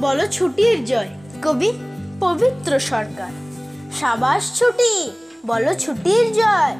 বলো ছুটির জয়। কবি পবিত্র সরকার। সাবাস ছুটি, বলো ছুটির জয়।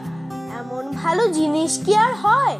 এমন ভালো জিনিস কি আর হয়?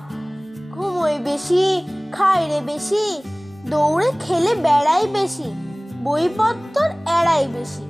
ঘুমোয় বেশি খায় রে বেশি, দৌড়ে খেলে বেড়াই বেশি, বইপত্তর এড়াই বেশি।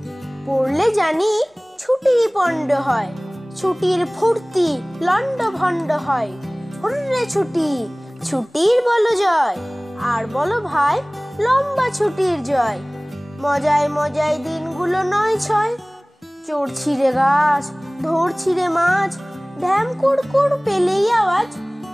পড়লে জানি ছুটির পণ্ড হয়, ছুটির ফুর্তি লণ্ড ভণ্ড হয়। হুররে ছুটি, ছুটির বলো জয়, আর বলো ভাই লম্বা ছুটির জয়। মজায় মজায় দিনগুলো নয় ছয়। চড়ছি রে গাছ ধরছি রে মাছ, ঢ্যাম কুড়কুড় পেলেই আওয়াজ,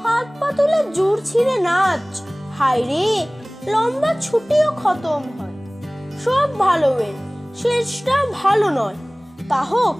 হাত পা তুলে জুড়ছি রে নাচ। হায় রে, লম্বা ছুটিও খতম হয়। সব ভালো এর শেষটা ভালো নয়। তা হোক,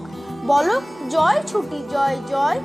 বলো, জয় ছুটি, জয় জয়।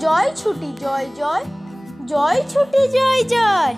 জয় ছুটি, জয় জয়। জয় ছুটি, জয় জয়।